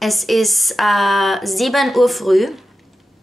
Es ist äh, 7 Uhr früh,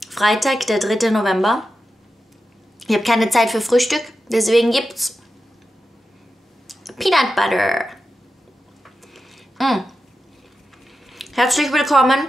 Freitag, der 3. November. Ich habe keine Zeit für Frühstück, deswegen gibt's Peanut Butter. Mm. Herzlich willkommen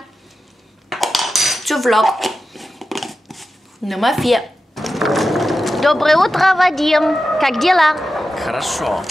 zu Vlog Nummer 4. Доброе утро, Vadim. Как дела? Хорошо.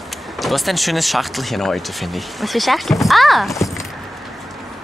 Du hast ein schönes Schachtelchen heute, finde ich. Was für Schachtel? Ah!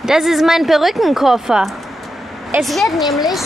Das ist mein Perückenkoffer. Es wird nämlich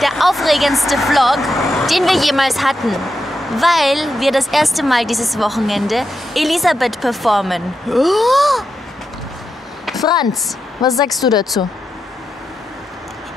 der aufregendste Vlog, den wir jemals hatten. Weil wir das erste Mal dieses Wochenende Elisabeth performen. Franz, was sagst du dazu?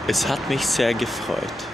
Es hat mich sehr gefreut.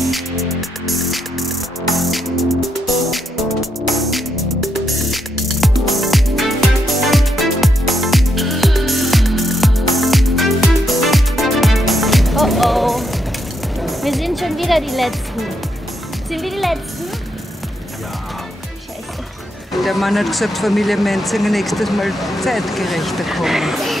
Der Mann hat gesagt, Familie Menzinger nächstes Mal zeitgerechter kommen.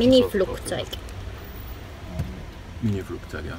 Mini-Flugzeug. Mini-Flugzeug, ja.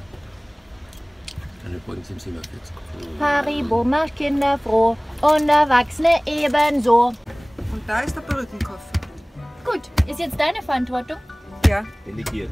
Eine Boeing 747. Haribo macht Kinder froh und Erwachsene ebenso. Und da ist der Perückenkoffer. Gut, ist jetzt deine Verantwortung? Ja. Delegiert.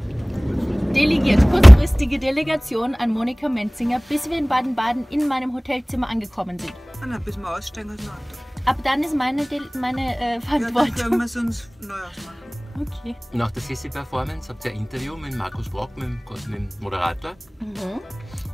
Delegiert, kurzfristige Delegation an Monika Menzinger, bis wir in Baden-Baden in meinem Hotelzimmer angekommen sind. Und dann bis wir aussteigen aus dem Auto. Ab dann ist meine, Del meine äh, Ja, dann Verantwortung. können wir es uns neu ausmachen. Okay. Nach der Sissi-Performance habt ihr ein Interview mit Markus Brock, mit dem, mit dem Moderator.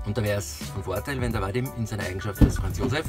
Und da wäre es von Vorteil, wenn der Vadim in seiner Eigenschaft als Franz Josef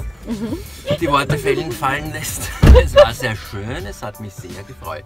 die Worte fällen, fallen lässt. Es war sehr schön, es hat mich sehr gefreut.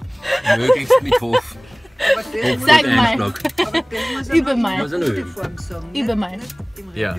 Möglichst mit Hof. Aber das muss, Sag mal. Einschlag. aber das muss er Übe noch mal. Uniform sagen. Übe nicht- mal. Ja.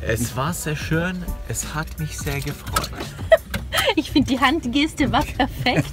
Es war sehr schön, es hat mich sehr gefreut. Ich finde, die Handgeste war perfekt.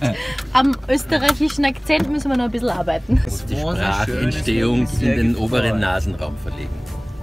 Am österreichischen Akzent müssen wir noch ein bisschen arbeiten. Und die Sprachentstehung in den oberen Nasenraum verlegen.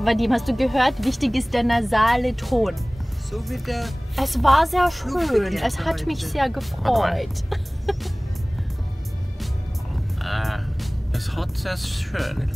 Vadim, hast du gehört? Wichtig ist der nasale Ton. So wie der Es war sehr schön. Es hat mich sehr gefreut. Ah, es hat sehr schön.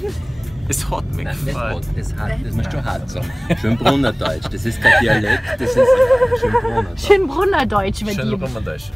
Es hat mich Nein, nicht gefreut. hart, das, hat, das musst du hart sagen. Schönbrunner Deutsch, das ist kein Dialekt, das ist Schönbrunner Deutsch. Schönbrunner Deutsch.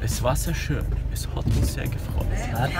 Es war sehr schön, es hat mich sehr gefreut. Hart.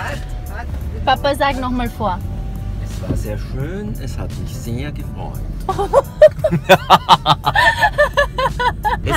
Papa, sag nochmal vor. Es war sehr schön, es hat mich sehr gefreut.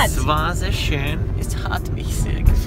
Es war sehr schön, es hat mich sehr gefreut.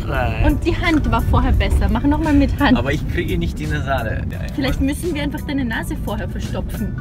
Und die Hand war vorher besser. Mach nochmal mit Hand. Aber ich kriege nicht die Nasale. Vielleicht müssen wir einfach deine Nase vorher verstopfen.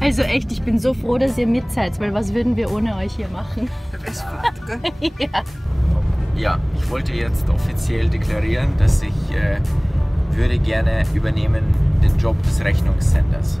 Also echt, ich bin so froh, dass ihr mit seid, weil was würden wir ohne euch hier machen? Ja. Ja, ich wollte jetzt offiziell deklarieren, dass ich äh, würde gerne übernehmen den Job des Rechnungssenders.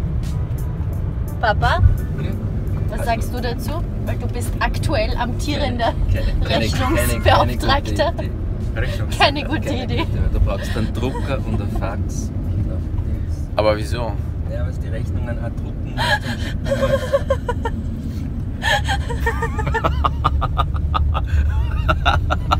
Papa, was sagst du dazu? Weil du bist aktuell amtierender Rechnungsbeauftragter. Keine gute Idee. Du brauchst einen Drucker und einen Fax. Aber wieso? Ja, weil du die Rechnungen auch drucken musst und schicken musst.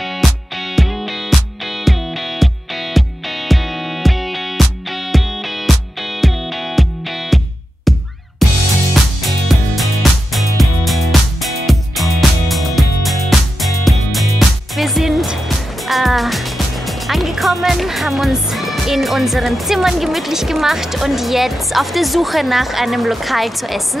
äh, angekommen, haben uns in unseren Zimmern gemütlich gemacht und jetzt auf der Suche nach einem Lokal zu essen.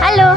Hallo!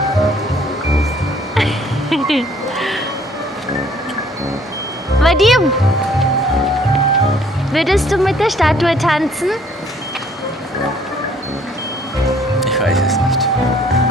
Vadim, würdest du mit der Statue tanzen? Ich weiß es nicht.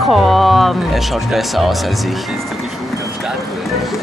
Komm. Er schaut besser aus als ich.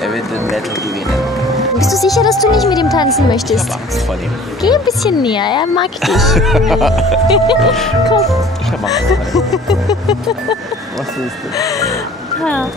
Er wird den Battle gewinnen. Bist du sicher, dass du nicht mit ihm tanzen Ich möchtest? habe Angst vor dem. Geh ein bisschen näher, er mag dich. Komm. Ich habe Angst vor dem. Was ist das? Ja.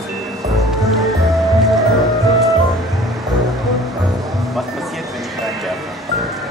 Was passiert, wenn ich reinwerfe?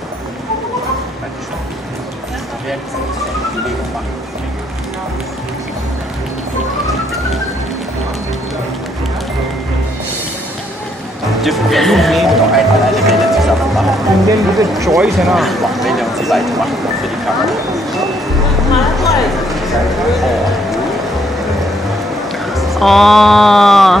Oh.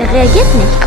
Er reagiert nicht.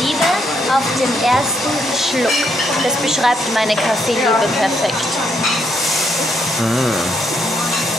Liebe auf den ersten Schluck. Das beschreibt meine Kaffeeliebe perfekt.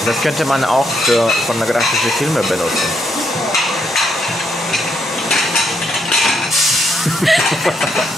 Das könnte man auch für pornografische Filme benutzen.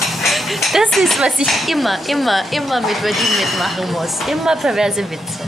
Das ist, was ich immer, immer, immer mit Vadim mitmachen muss. Immer perverse Witze.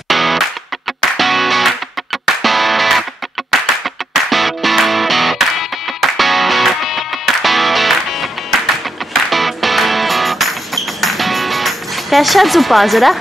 Das schaut super aus, oder?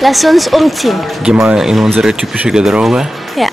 Lass uns umziehen. Gehen wir in unsere typische Garderobe. Ja.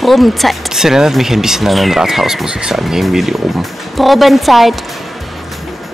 Probenzeit. Das erinnert mich ein bisschen an ein Rathaus, muss ich sagen. Irgendwie die oben. Probenzeit.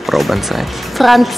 Probenzeit. Franz.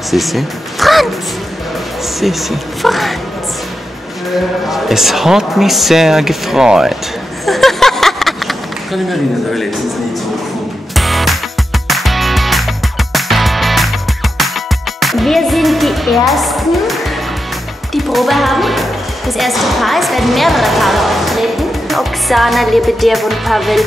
Sissi? Franz! Sissi. Franz! Es hat mich sehr gefreut. Kann ich mich erinnern, da habe ich letztens nie so gefunden. Wir sind die Ersten, die Probe haben. Das erste Paar, es werden mehrere Paare auftreten. Oksana Lebedev und Pavel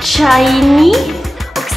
Svitchaini.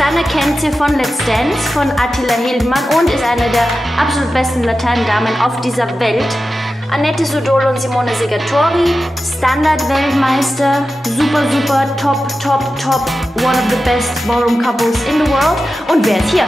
Oksana kennt sie von Let's Dance, von Attila Hildmann und ist eine der absolut besten Laternendamen auf dieser Welt. Annette Sudol und Simone Segatori, Standard-Weltmeister, super, super, top, top, top, one of the best ballroom couples in the world. Und wer ist hier?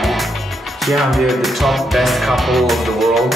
Hier haben wir the top best couple of the world.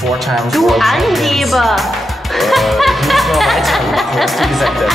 Four times Du world champions. Angeber! Ich muss noch weitermachen, was du gesagt.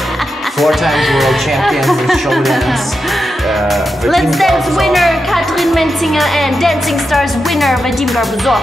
Four times world champions in Showdance. Äh, Let's Dance. Winner Katrin Menzinger and Dancing Stars Winner Vadim Garbuzov.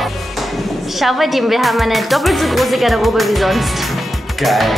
Schau Vadim, wir haben eine doppelt so große Garderobe wie sonst. Geil.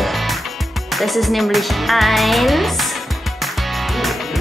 Das ist nämlich eins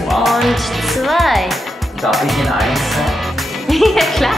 und zwei. Darf ich in eins sein? ja klar.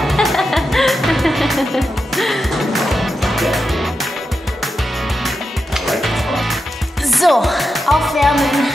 so, aufwärmen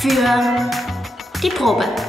für die Probe.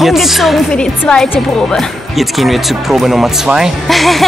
Umgezogen für die zweite Probe. Jetzt gehen wir zu Probe Nummer zwei.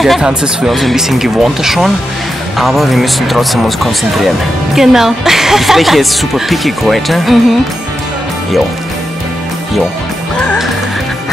Der Tanz ist für uns ein bisschen gewohnter schon, aber wir müssen trotzdem uns konzentrieren. Genau. Die Fläche ist super pickig heute. Jo. Jo.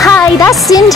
Hi, das sind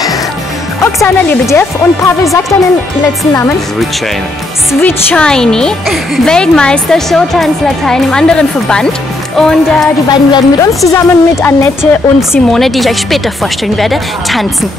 Oksana Lebedev und Pavel, sag deinen letzten Namen. Switchain. Switchini, Weltmeister Showtanz Latein im anderen Verband. Und äh, die beiden werden mit uns zusammen mit Annette und Simone, die ich euch später vorstellen werde, tanzen.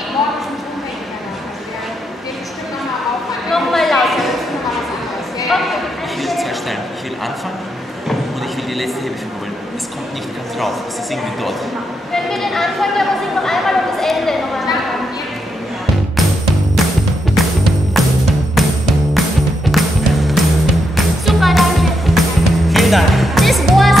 Vielen Dank. Das war's.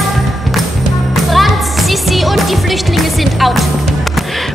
Franz, Sissi und die Flüchtlinge sind out.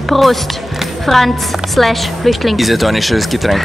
Prost, Franz slash Flüchtling. Ist ja doch ein schönes Getränk.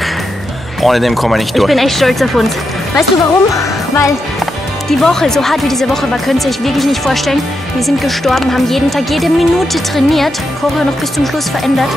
Ohne dem kommen wir nicht Ich durch. bin echt stolz auf uns. Weißt du warum? Weil die Woche, so hart wie diese Woche war, könnt ihr euch wirklich nicht vorstellen. Wir sind gestorben, haben jeden Tag, jede Minute trainiert, Choreo noch bis zum Schluss verändert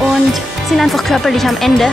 und sind einfach körperlich am Ende.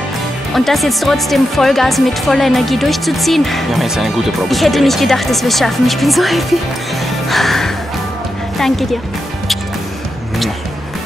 Und das jetzt trotzdem Vollgas mit voller Energie durchzuziehen, Wir haben jetzt eine gute Probe. ich hätte nicht gedacht, dass wir es schaffen. Ich bin so happy. Danke dir.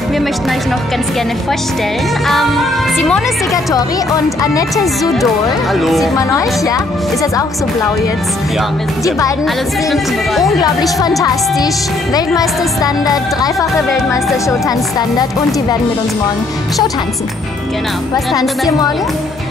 Wir möchten euch noch ganz gerne vorstellen. Ähm, Simone Segatori und Annette Sudol. Hallo. Sieht man euch, ja? Ist jetzt auch so blau jetzt. Ja. Die beiden sind unglaublich fantastisch. Weltmeister Standard, dreifache Weltmeister Showtanz Standard und die werden mit uns morgen Showtanzen. Genau. Was tanzt ihr morgen?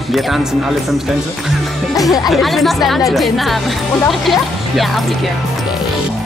Wir tanzen alle fünf Tänze. Alle Alles, fünf was wir anzubieten Tänze. haben. Und auch Kür? Ja, auch die Kür.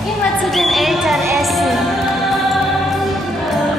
Gehen wir zu den Eltern essen.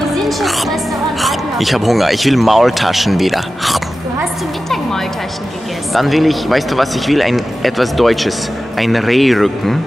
Die sind schon im Restaurant. warten Ich habe Hunger. Ich will Maultaschen wieder. Du hast zum Mittag Maultaschen gegessen. Dann will ich, weißt du was ich will? Ein etwas Deutsches. Ein Rehrücken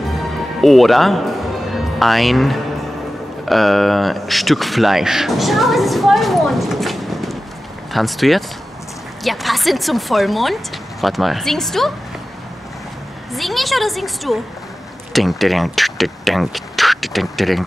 oder ein äh, Stück Fleisch. Schau, es ist Vollmond. Tanzt du jetzt? Ja, passend zum Vollmond. Warte mal. Singst du? Sing ich oder singst du? Ding, ding, ding, ding, ding, ding, ding, ding,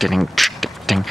ding, ding,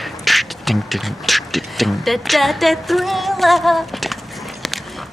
ding. Da, da, da, Thriller.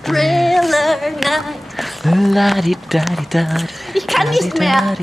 Thriller Night. La-di-da-di-da. Ich kann nicht mehr.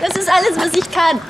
Das ist alles, was ich kann.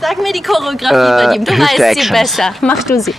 Sag mir die Choreografie Äh, bei ihm. Du weißt sie besser. Mach du sie.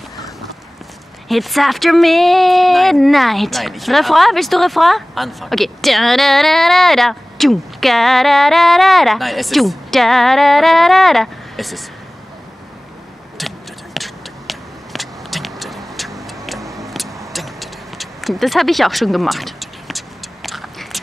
It's after midnight. Nein, ich will Refrain? Willst du Refrain? Anfang. Okay. Da, da, da, da, da. Tschum, ga, da, da, da, da. Nein, es ist- Tschum, da, da, da, da, da. Es ist. Das habe ich auch schon gemacht.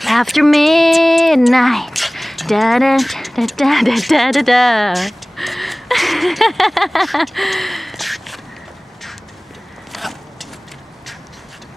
After midnight. Da, da, da, da, da, da, da,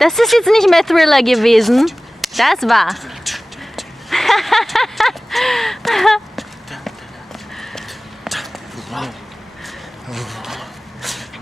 Das ist jetzt nicht mehr Thriller gewesen. Das war.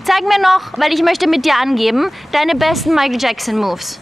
Zeig mir noch, weil ich möchte mit dir angeben, deine besten Michael Jackson Moves.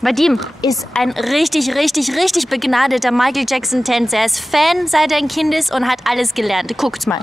Vadim ist ein richtig, richtig, richtig begnadeter Michael Jackson Tänzer. Er ist Fan seit er ein Kind ist und hat alles gelernt. Guckt's mal.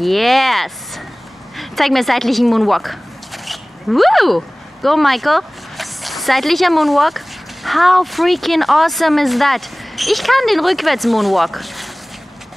Yes. Zeig mir seitlichen Moonwalk. Woo! Go, Michael. Seitlicher Moonwalk. How freaking awesome is that? Ich kann den Rückwärts-Moonwalk.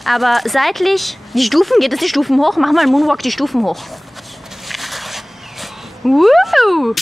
Aber seitlich, die Stufen, geht es die Stufen hoch? Mach mal Moonwalk die Stufen hoch. Woo!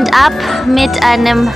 Abend ab mit einem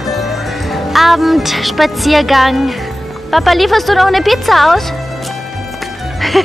Abendspaziergang. Papa, lieferst du noch eine Pizza aus?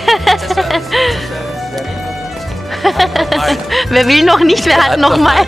Wer will noch nicht, wer hat noch mal?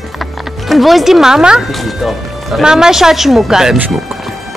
Und wo ist die Mama? Mama schaut Schmuck an. Beim Schmuck.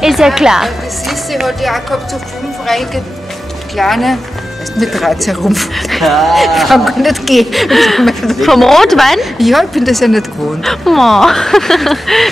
Ist ja klar. Sissi hat ja auch gehabt, so fünf reinge kleine, weißt mit 13 herum. Ich kann gar nicht gehen. Vom Rotwein? Ja, ich bin das ja nicht gewohnt. Oh.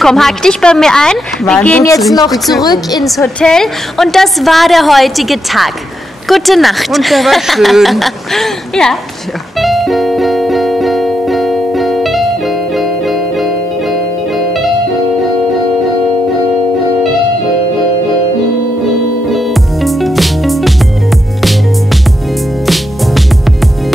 Komm, hack dich bei mir ein. Wir Wann gehen jetzt noch zurück ins Hotel. Und das war der heutige Tag. Gute Nacht. Und der war schön. ja. Schaut,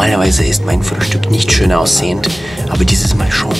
Normalerweise ist mein Frühstück nicht schön aussehend, aber dieses Mal schon.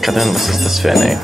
Katrin, was ist das für eine?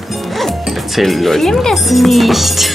Erzähl die Leute. Nimm das nicht.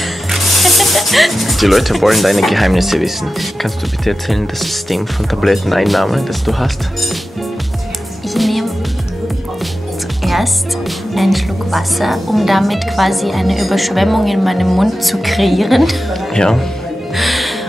Die Leute wollen deine Geheimnisse wissen. Kannst du bitte erzählen das System von Tabletteneinnahme, das du hast? Ich nehme zuerst einen Schluck Wasser, um damit quasi eine Überschwemmung in meinem Mund zu kreieren. Ja.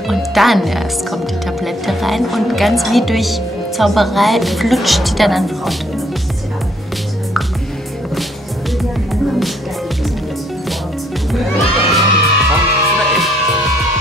Und dann erst kommt die Tablette rein und ganz wie durch Zauberei flutscht die dann einfach runter.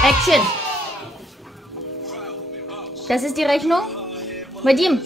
Action! Das ist die Rechnung? Vadim,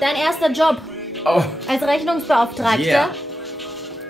dein erster Job Oh, als Rechnungsbeauftragter. Yeah.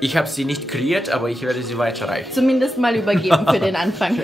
ich habe sie nicht kreiert, aber ich werde sie weiterreichen. Zumindest mal übergeben für den Anfang.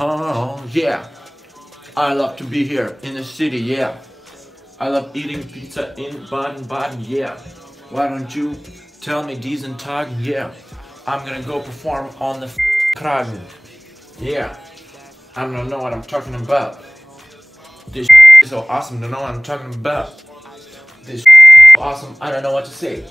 Oh, yeah. I love to be here in the city, yeah. I love eating pizza in Baden-Baden, yeah. Why don't you tell me diesen Tagen, yeah. I'm gonna go perform on the Kragen. Yeah. I don't know what I'm talking about. Is so awesome to know what I'm talking about. This awesome, I don't know what to say.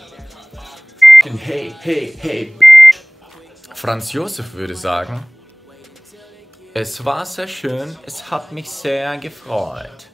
Hey, hey, hey. Franz Josef würde sagen, es war sehr schön, es hat mich sehr gefreut.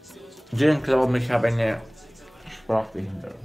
Den glauben, ich habe eine Sprachbehinderung.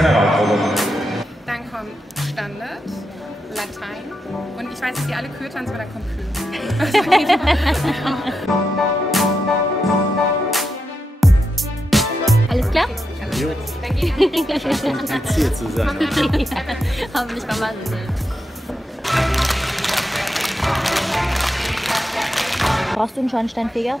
Schornsteinfeger?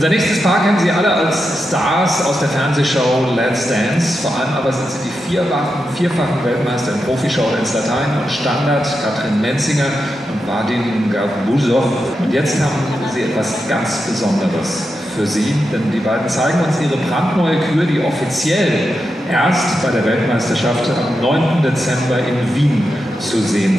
Unser nächstes Paar kennen Sie alle als Stars aus der Fernsehshow Let's Dance. Vor allem aber sind sie die vierfachen, vierfachen Weltmeister in Profishow Dance Latein und Standard, Katrin Menzinger und Vadim Garbuzov. Und jetzt haben sie etwas ganz Besonderes für Sie, denn die beiden zeigen uns ihre brandneue Kür, die offiziell erst bei der Weltmeisterschaft am 9. Dezember in Wien zu sehen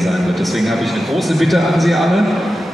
sein wird. Deswegen habe ich eine große Bitte an Sie alle.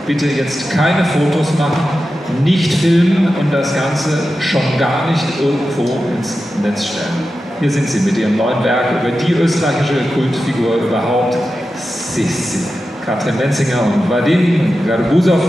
Bitte jetzt keine Fotos machen, nicht filmen und das Ganze schon gar nicht irgendwo ins Netz stellen. Hier sind sie mit ihrem neuen Werk über die österreichische Kultfigur überhaupt, Sissi. Katrin Menzinger und Vadim Garbuzov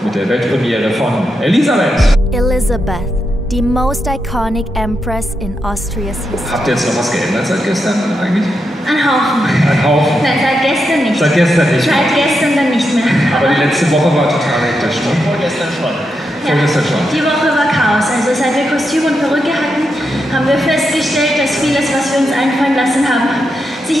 mit der Weltpremiere von Elisabeth. Elizabeth, the most iconic empress in Austria's history. Habt ihr jetzt noch was geändert seit gestern eigentlich? Ein Haufen. Ein Haufen. Nein, seit gestern nicht. Seit gestern nicht. Seit gestern dann nicht mehr. Aber die letzte Woche war total hektisch, ne? Vorgestern schon. Vorgestern schon. Die Woche war Chaos. Also seit wir Kostüm und Perücke hatten, haben wir festgestellt, dass vieles, was wir uns einfallen lassen haben, sich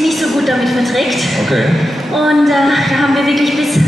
nicht so gut damit verträgt. Okay. Und äh, da haben wir wirklich bis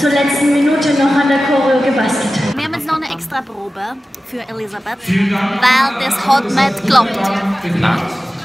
zur letzten Minute noch an der Choreo gebastelt. Wir haben jetzt noch eine extra Probe für Elisabeth, weil das hat nicht geklappt.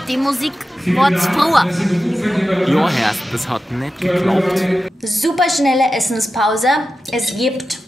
Die Musik war zu früh. Ja, Herr, das hat nicht geklappt. Super schnelle Essenspause. Es gibt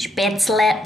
Spätzle.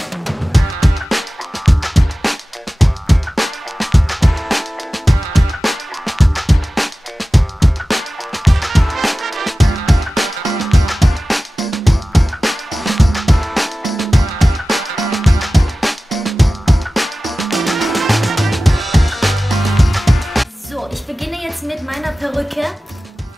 So, ich beginne jetzt mit meiner Perücke.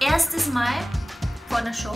Erstes Mal vor der Show.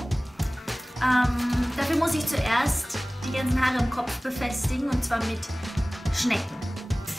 Ähm, dafür muss ich zuerst die ganzen Haare im Kopf befestigen und zwar mit Schnecken.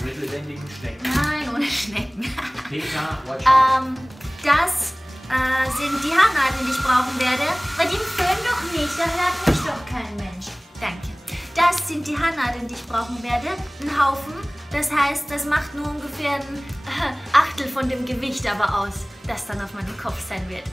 Mit lebendigen Schnecken. Nein, ohne Schnecken. Peter, watch out. ähm, das äh, sind die Haarnadeln, die ich brauchen werde. Bei dem Film doch nicht, da hört mich doch kein Mensch. Danke. Das sind die Haarnadeln, die ich brauchen werde. Ein Haufen. Das heißt, das macht nur ungefähr ein äh, Achtel von dem Gewicht aber aus, das dann auf meinem Kopf sein wird.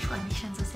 Ich freue mich schon so sehr.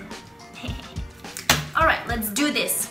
Alright, let's do this.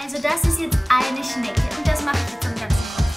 Also das ist jetzt eine Schnecke und das mache ich jetzt am ganzen Kopf.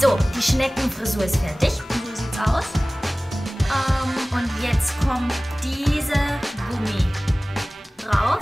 So, die Schneckenfrisur ist fertig. So sieht's aus. Ähm, und jetzt kommt diese Gummi drauf.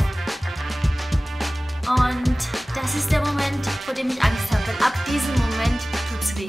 Und das ist der Moment, vor dem ich Angst habe, weil ab diesem Moment tut's weh.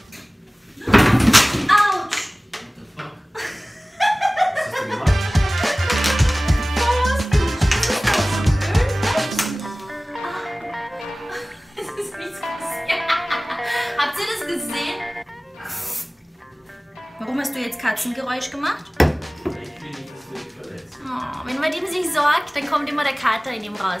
Kommt immer der Kater in ihm raus.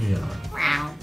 Ja.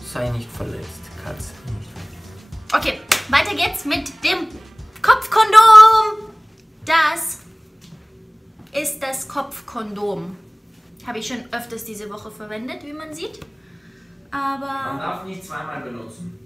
Sei nicht verletzt, Katze. Nicht verletzt. Okay, weiter geht's mit dem Kopfkondom. Das ist das Kopfkondom. Habe ich schon öfters diese Woche verwendet, wie man sieht. Man Aber darf nicht zweimal benutzen.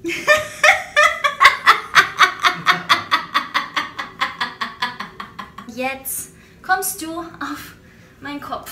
jetzt kommst du auf meinen Kopf.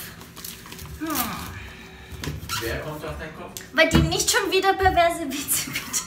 Hm. Wer kommt auf deinen Kopf? Weil die nicht schon wieder perverse Witze, bitte.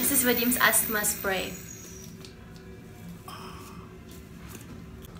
Das ist Vadims Asthma-Spray.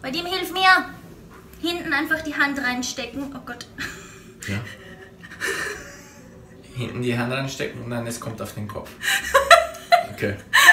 Vadim, hilf mir! Hinten einfach die Hand reinstecken. Oh Gott. Ja. Hinten die Hand reinstecken und dann es kommt auf den Kopf. Okay.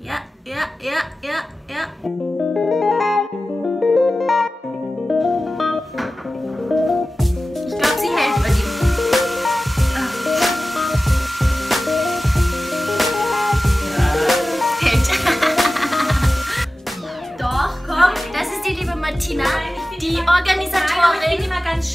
Ja, ja, ja, ja, ja.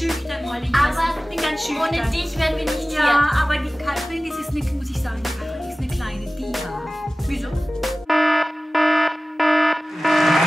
Schüchtern, Molly. Aber ich bin ganz schüchtern. Ohne dich wären wir nicht Ja, aber die Katrin, ist eine, muss ich sagen, die Katrin ist eine kleine Diva. Wieso? Einen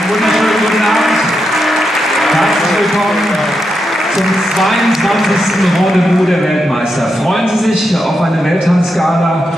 wunderschönen guten Abend. Herzlich willkommen zum 22. Rendezvous der Weltmeister. Freuen Sie sich auf eine Welttanzgala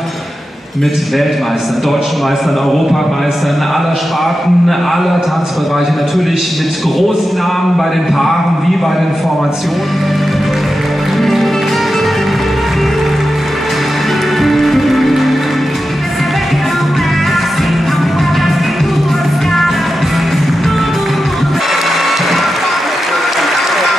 mit Weltmeistern, deutschen Meistern, Europameistern aller Sparten, aller Tanzbereiche. Natürlich mit großen Namen bei den Paaren wie bei den Formationen.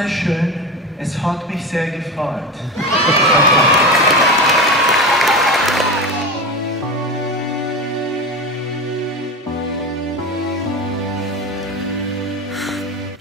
Sehr schön, es hat mich sehr gefreut.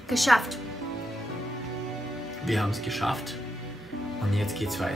Geschafft. Wir haben es geschafft. Und jetzt geht's weiter.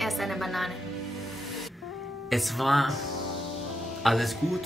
Erst eine Banane. Es war alles gut.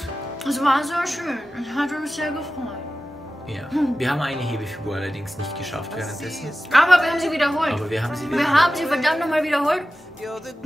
Es war so schön. Es hat uns sehr gefreut. Ja. Wir haben eine Hebefigur allerdings nicht geschafft währenddessen. Aber wir haben sie wiederholt. Aber wir haben sie wieder. Wir haben sie verdammt nochmal wiederholt.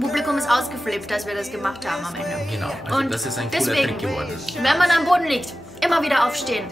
Publikum ist ausgeflippt, dass wir das gemacht haben am Ende. Genau, also Und das ist ein cooler deswegen, Trick geworden. Wenn man am Boden liegt, immer wieder aufstehen.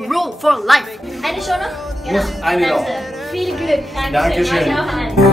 Rule for life. Eine schon noch? Muss eine noch. Viel Glück. Dankeschön. You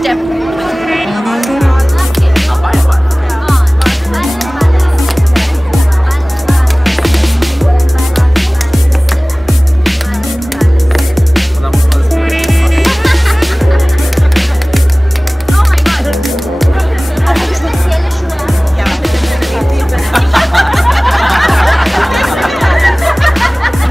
step